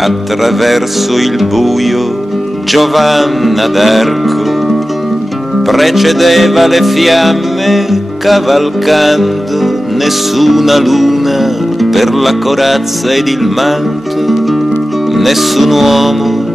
attraverso il buio Giovanna d'Arco precedeva le fiamme cavalcando nessuna luna per la corazza ed il manto, nessun uomo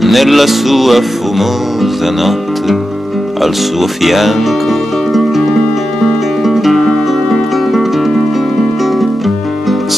nella sua fumosa notte al suo fianco.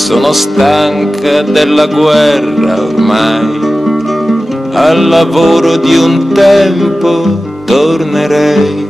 Sono stanca della guerra ormai, al lavoro di un tempo tornerei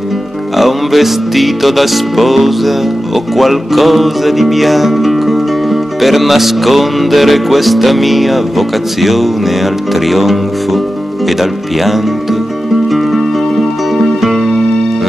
a un vestito da sposa o qualcosa di bianco per nascondere questa mia vocazione al trionfo ed al pianto.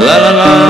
La la la,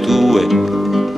tue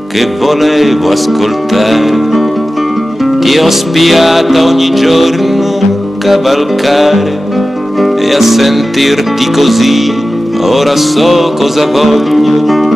che volevo ascoltare Ti ho spiata ogni giorno cavalcare E a sentirti così ora so cosa voglio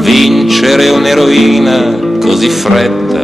vincere un'eroina così fredda,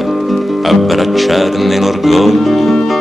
abbracciarne l'orgoglio.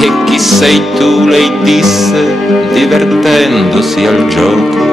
E chi sei tu, lei disse, divertendosi al gioco.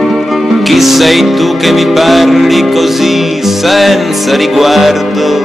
Chi sei tu che mi parli così senza riguardo?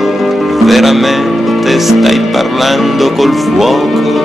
Veramente stai parlando col fuoco?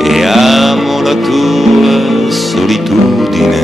E amo la tua solitudine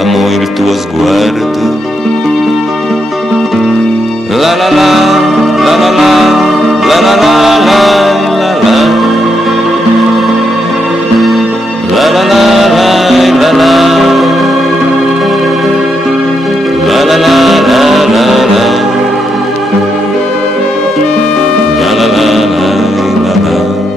amo il tuo sguardo. La la la, la la la, la la la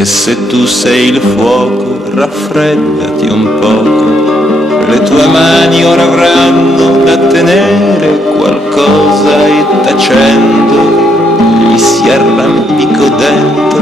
E se tu sei il fuoco raffreddati un poco, le tue mani ora avranno da tenere qualcosa e tacendo gli si arrampicò dentro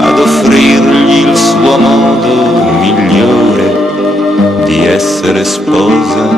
ad offrirgli il suo modo migliore di essere sposa.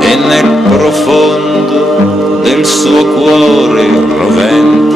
E nel profondo del suo cuore rovente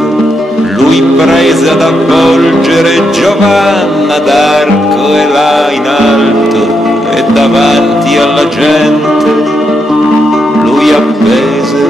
lui prese ad avvolgere Giovanna d'Arco e là in alto e davanti alla gente lui appese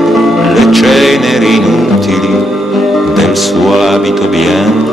le ceneri inutili del suo abito bianco.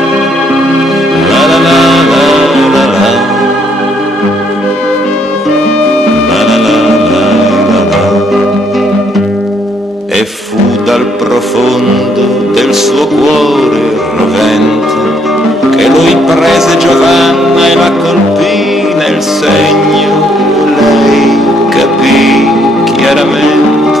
Fu dal profondo del suo cuore rovente che lui prese Giovanna e la colpì nel segno, lei capì chiaramente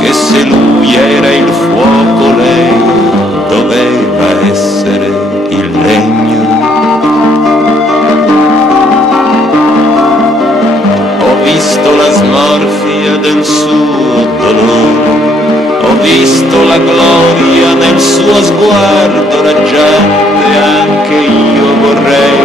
che se lui era il fuoco lei doveva essere il legno. Ho visto la smorfia del suo dolore, visto la gloria nel suo sguardo raggiante, anche io vorrei